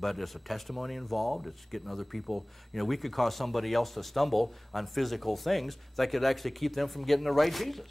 but there's a testimony involved. It's getting other people, you know, we could cause somebody else to stumble on physical things that could actually keep them from getting the right Jesus.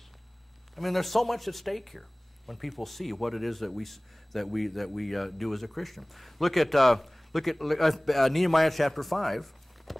I mean, there's so much at stake here when people see what it is that we, that we, that we uh, do as a Christian. Look at, uh, look at uh, uh Nehemiah chapter 5.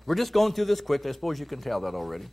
We're just going through this quickly. I suppose you can tell that already.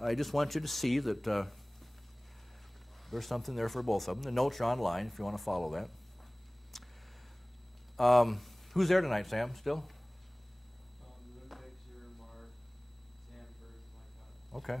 I just want you to see that uh, there's something there for both of them. The notes are online if you want to follow that. Um, Who's there tonight, Sam? Still? Okay.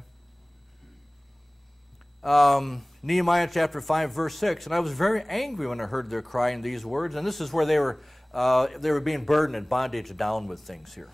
Um, Nehemiah chapter 5, verse 6. And I was very angry when I heard their cry in these words. And this is where they were, uh, they were being burdened and bondage down with things here.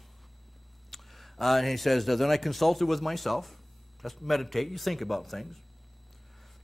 Uh, and he says, Then I consulted with myself. Just meditate. You think about things.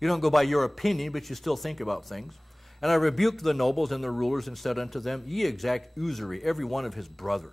You don't go by your opinion, but you still think about things. And I rebuked the nobles and the rulers and said unto them, Ye exact usury, every one of his brother.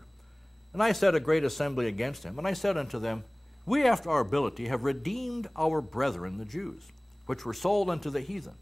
And I set a great assembly against him. And I said unto them, We after our ability have redeemed our brethren the Jews, which were sold unto the heathen.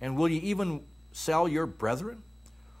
And will ye even sell your brethren?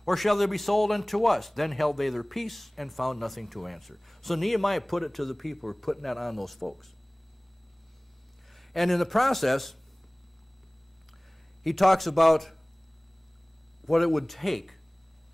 Or shall they be sold unto us? Then held they their peace and found nothing to answer. So Nehemiah put it to the people, putting that on those folks. And in the process, he talks about what it would take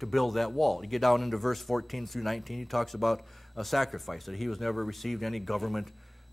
to build that wall. You get down into verse 14 through 19, he talks about a sacrifice, that he was never received any government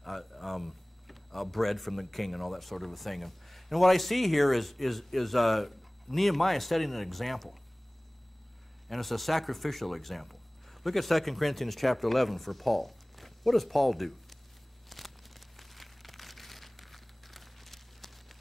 uh, um, uh, bread from the king and all that sort of a thing. And, and what I see here is, is, is uh, Nehemiah setting an example and it's a sacrificial example. Look at 2 Corinthians chapter 11 for Paul. What does Paul do?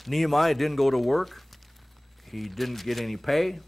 Nehemiah didn't go to work, he didn't get any pay,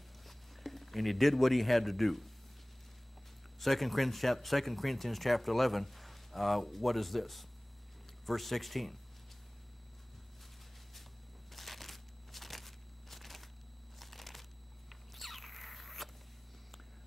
and he did what he had to do. 2 Corinthians, chapter 11, uh, what is this? Verse 16.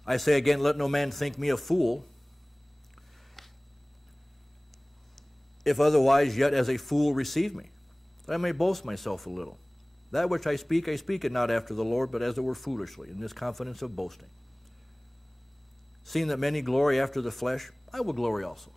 I say again, let no man think me a fool. If otherwise, yet as a fool receive me, that I may boast myself a little. That which I speak, I speak it not after the Lord, but as it were foolishly, in this confidence of boasting. Seeing that many glory after the flesh, I will glory also.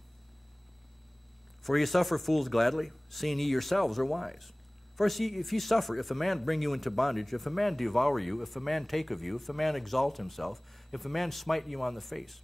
For ye suffer fools gladly, seeing ye yourselves are wise. For if ye suffer, if a man bring you into bondage, if a man devour you, if a man take of you, if a man exalt himself, if a man smite you on the face.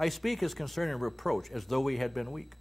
I speak as concerning reproach, as though we had been weak.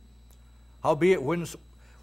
Howbeit,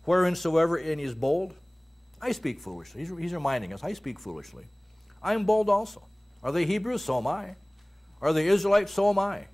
whereinsoever any is bold, I speak foolishly. He's, he's reminding us, I speak foolishly. I am bold also. Are they Hebrews? So am I. Are they Israelites? So am I.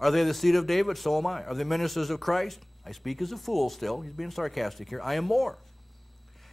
Are they the seed of David? So am I. Are they ministers of Christ? I speak as a fool still. He's being sarcastic here. I am more.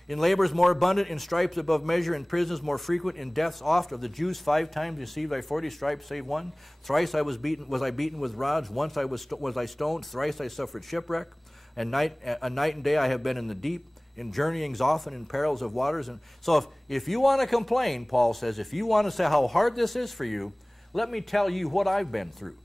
In labors more abundant, in stripes above measure, in prisons more frequent, in deaths oft. Of the Jews five times received I forty stripes, save one. Thrice I was beaten, was I beaten with rods. Once I was, was I stoned. Thrice I suffered shipwreck. And night, a night and day I have been in the deep, in journeyings often, in perils of waters. And so, if, if you want to complain, Paul says, if you want to say how hard this is for you, let me tell you what I've been through.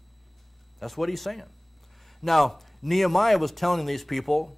That's what he's saying. Now, Nehemiah was telling these people,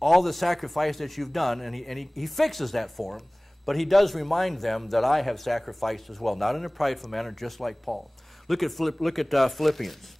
all the sacrifice that you've done, and he, and he, he fixes that for them. But he does remind them that I have sacrificed as well, not in a prideful manner, just like Paul. Look at, look at uh, Philippians.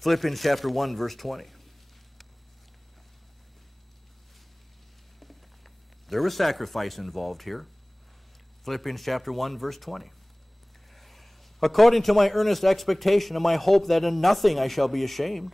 Philippians chapter 1, verse 20. There was sacrifice involved here. Philippians chapter 1, verse 20. According to my earnest expectation and my hope that in nothing I shall be ashamed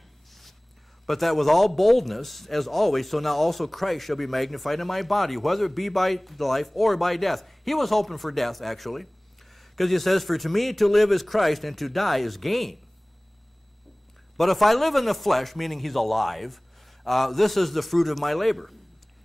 but that with all boldness, as always, so now also Christ shall be magnified in my body, whether it be by life or by death. He was hoping for death, actually, because he says, For to me to live is Christ, and to die is gain. But if I live in the flesh, meaning he's alive, uh, this is the fruit of my labor.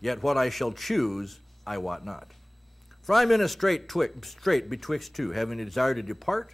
Yet what I shall choose, I wot not. For I'm in a strait, strait betwixt two, having a desire to depart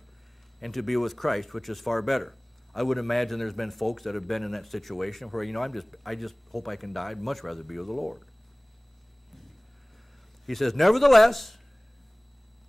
and to be with Christ, which is far better. I would imagine there's been folks that have been in that situation where, you know, I'm just, I just hope I can die. I'd much rather be with the Lord. He says, nevertheless,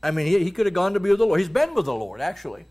I mean, he, he could have gone to be with the Lord. He's been with the Lord, actually.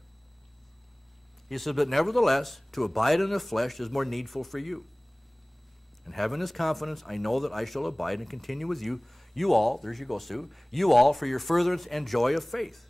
He says, but nevertheless, to abide in the flesh is more needful for you. And having this confidence, I know that I shall abide and continue with you, you all, there's you go, Sue, you all for your furtherance and joy of faith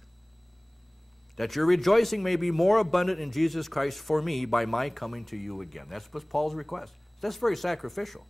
that your rejoicing may be more abundant in Jesus Christ for me by my coming to you again. That's what Paul's request. That's very sacrificial.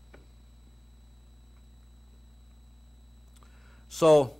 So,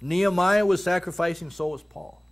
Nehemiah was sacrificing, so was Paul.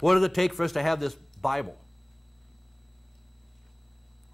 What did it take for us to have this Bible?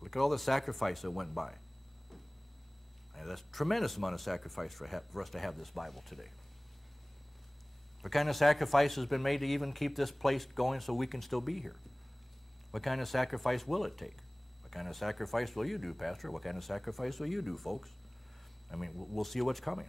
Look at all the sacrifice that went by. And that's a tremendous amount of sacrifice for, for us to have this Bible today. What kind of sacrifice has been made to even keep this place going so we can still be here? What kind of sacrifice will it take? What kind of sacrifice will you do, Pastor? What kind of sacrifice will you do, folks? I mean, we'll see what's coming.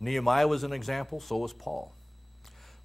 Nehemiah was an example, so was Paul.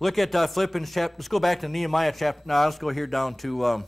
Look at uh, Philippians chapter. Let's go back to Nehemiah chapter. Now, let's go here down to. Um,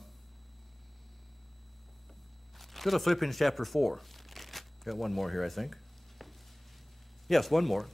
go to Philippians chapter 4. Got one more here, I think. Yes, one more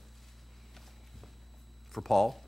for Paul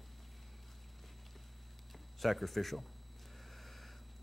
sacrificial.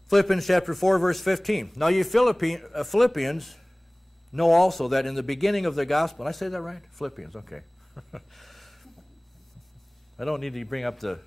Philippians chapter 4, verse 15. Now, you uh, Philippians know also that in the beginning of the gospel, I say that right? Philippians, okay. I don't need to bring up the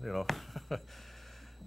you know.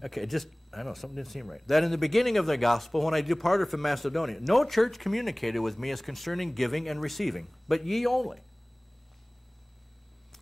okay, just, I don't know, something didn't seem right. That in the beginning of the gospel, when I departed from Macedonia, no church communicated with me as concerning giving and receiving, but ye only.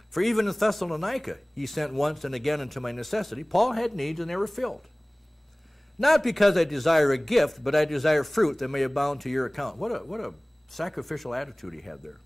For even in Thessalonica, ye sent once and again unto my necessity. Paul had needs, and they were filled. Not because I desire a gift, but I desire fruit that may abound to your account. What a, what a sacrificial attitude he had there.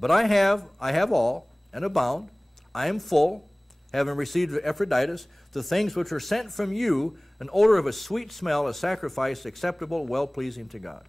But I have, I have all, and abound. I am full, having received of Epaphroditus the things which are sent from you, an odor of a sweet smell, a sacrifice acceptable, well pleasing to God.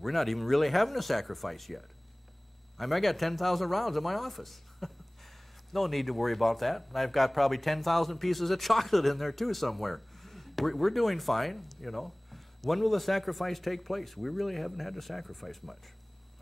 We're not even really having a sacrifice yet. I mean, I got 10,000 rounds in my office. no need to worry about that. I've got probably 10,000 pieces of chocolate in there too somewhere. We're, we're doing fine, you know. When will the sacrifice take place? We really haven't had to sacrifice much.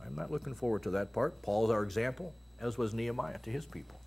I'm not looking forward to that part. Paul's our example, as was Nehemiah to his people.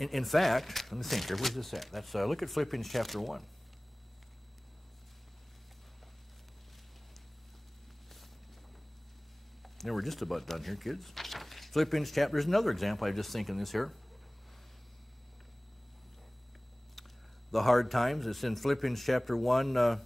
In, in fact, let me think here. Where's this at? That's, uh, look at Philippians chapter 1. Now we're just about done here, kids. Philippians chapter is another example. I'm just thinking this here. The hard times. It's in Philippians chapter 1, uh,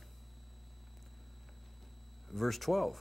verse 12.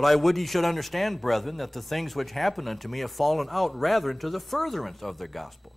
But I would ye should understand, brethren, that the things which happen unto me have fallen out rather into the furtherance of the gospel.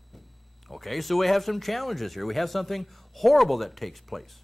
Okay, so we have some challenges here. We have something horrible that takes place.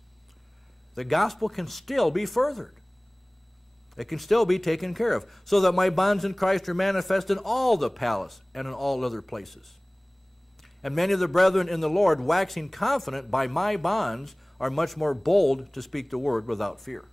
The gospel can still be furthered. It can still be taken care of, so that my bonds in Christ are manifest in all the palace and in all other places. And many of the brethren in the Lord, waxing confident by my bonds, are much more bold to speak the word without fear.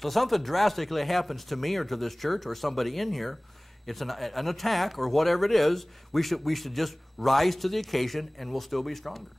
So something drastically happens to me or to this church or somebody in here, it's an, an attack or whatever it is, we should, we should just rise to the occasion and we'll still be stronger.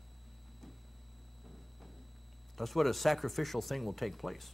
That's what a sacrificial thing will take place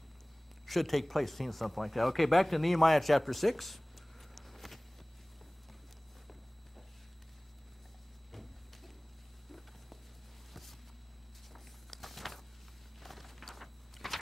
should take place, seeing something like that. Okay, back to Nehemiah chapter 6.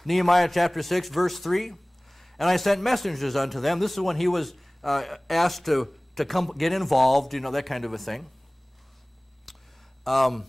Nehemiah chapter 6, verse 3. And I sent messengers unto them. This is when he was uh, asked to, to come get involved, you know, that kind of a thing. Um,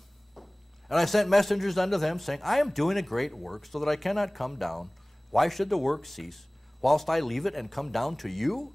and I sent messengers unto them, saying, I am doing a great work, so that I cannot come down. Why should the work cease, whilst I leave it and come down to you?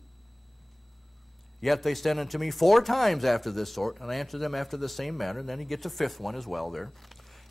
Yet they sent unto me four times after this sort, and I answered them after the same manner. And then he gets a fifth one as well there.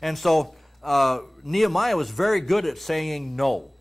And so uh, Nehemiah was very good at saying no.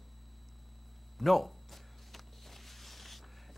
No.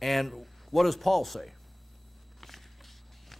And what does Paul say?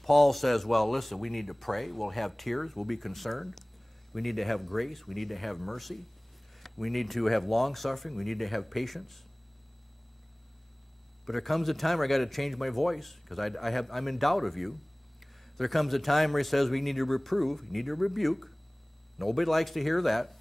Paul says, well, listen, we need to pray. We'll have tears. We'll be concerned. We need to have grace. We need to have mercy. We need to have long suffering. We need to have patience. But there comes a time where I got to change my voice because I, I have, I'm in doubt of you. There comes a time where he says we need to reprove, we need to rebuke. Nobody likes to hear that.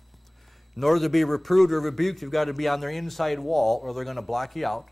In order to be reproved or rebuked, you've got to be on their inside wall or they're going to block you out.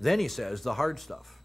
Then he says the hard stuff.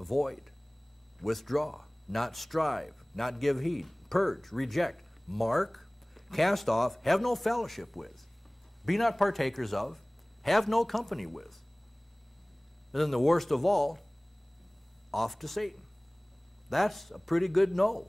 Avoid, withdraw, not strive, not give heed, purge, reject, mark, cast off, have no fellowship with, be not partakers of, have no company with. And then the worst of all, off to Satan. That's a pretty good no.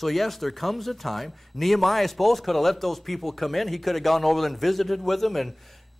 So, yes, there comes a time. Nehemiah, I suppose, could have let those people come in. He could have gone over and visited with them and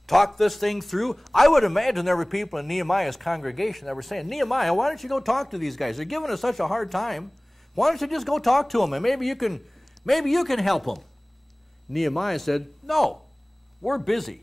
talked this thing through. I would imagine there were people in Nehemiah's congregation that were saying, Nehemiah, why don't you go talk to these guys? They're giving us such a hard time. Why don't you just go talk to them and maybe you can, maybe you can help them. Nehemiah said, No, we're busy.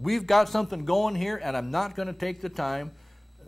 We've got something going here, and I'm not going to take the time.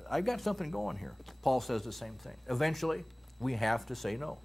I've got something going here. Paul says the same thing. Eventually, we have to say no.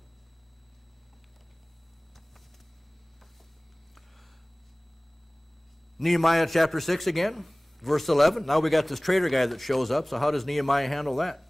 Nehemiah chapter 6 again, verse 11. Now we got this traitor guy that shows up, so how does Nehemiah handle that?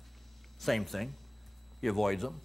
Same thing. He avoids them,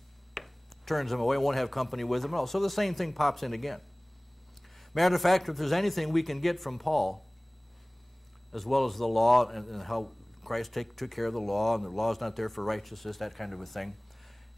turns them away, won't have company with them. So the same thing pops in again. Matter of fact, if there's anything we can get from Paul, as well as the law and, and how Christ take, took care of the law and the law is not there for righteousness, that kind of a thing,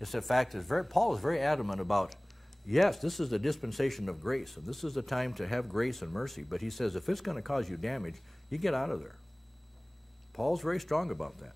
it's the fact that Paul is very adamant about, yes, this is the dispensation of grace, and this is the time to have grace and mercy, but he says if it's going to cause you damage, you get out of there. Paul's very strong about that.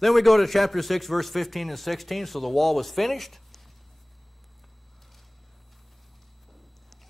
Then we go to chapter 6, verse 15 and 16. So the wall was finished.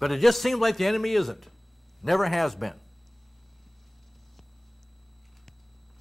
But it just seems like the enemy isn't. Never has been.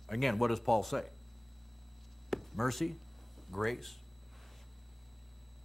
Again, what does Paul say? Mercy, grace.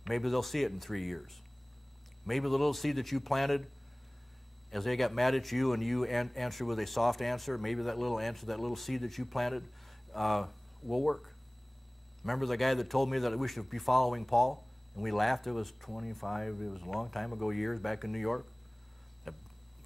Maybe they'll see it in three years. Maybe the little seed that you planted, as they got mad at you and you an- answered with a soft answer, maybe that little answer, that little seed that you planted, uh, will work. Remember the guy that told me that we should be following Paul? And we laughed. It was 25, it was a long time ago, years back in New York.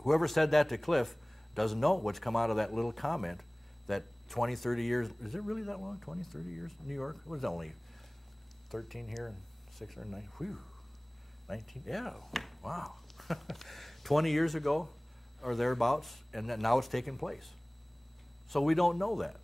Whoever said that to Cliff doesn't know what's come out of that little comment that 20, 30 years, is it really that long? 20, 30 years in New York? It was only 13 here and 6 or 9. Whew. 19, yeah, wow. 20 years ago or thereabouts, and now it's taking place. So we don't know that.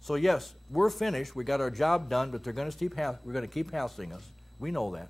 So yes, we're finished. We got our job done, but they're going to keep we're going to keep hassling us. We know that.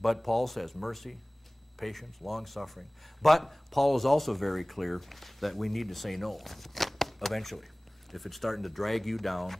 But Paul says mercy, patience, long suffering. But Paul is also very clear that we need to say no eventually. If it's starting to drag you down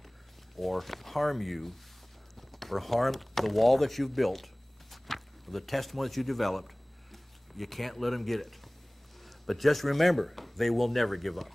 or harm you or harm the wall that you've built or the testimony that you developed, you can't let them get it. But just remember, they will never give up.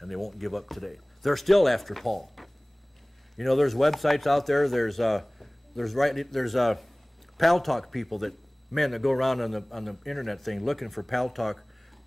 And they won't give up today. They're still after Paul. You know, there's websites out there. There's uh, there's right there's uh, Paltalk people that men that go around on the on the internet thing looking for Paltalk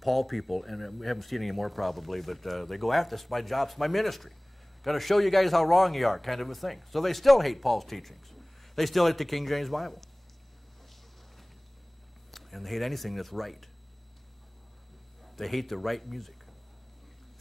Paul people, and we haven't seen any more probably, but uh, they go after this. My job's my ministry. Got to show you guys how wrong you are, kind of a thing. So they still hate Paul's teachings. They still hate the King James Bible, and they hate anything that's right. They hate the right music.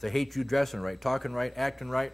They hate you dressing right, talking right, acting right.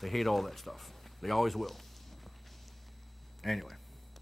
They hate all that stuff. They always will. Anyway,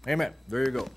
amen. There you go.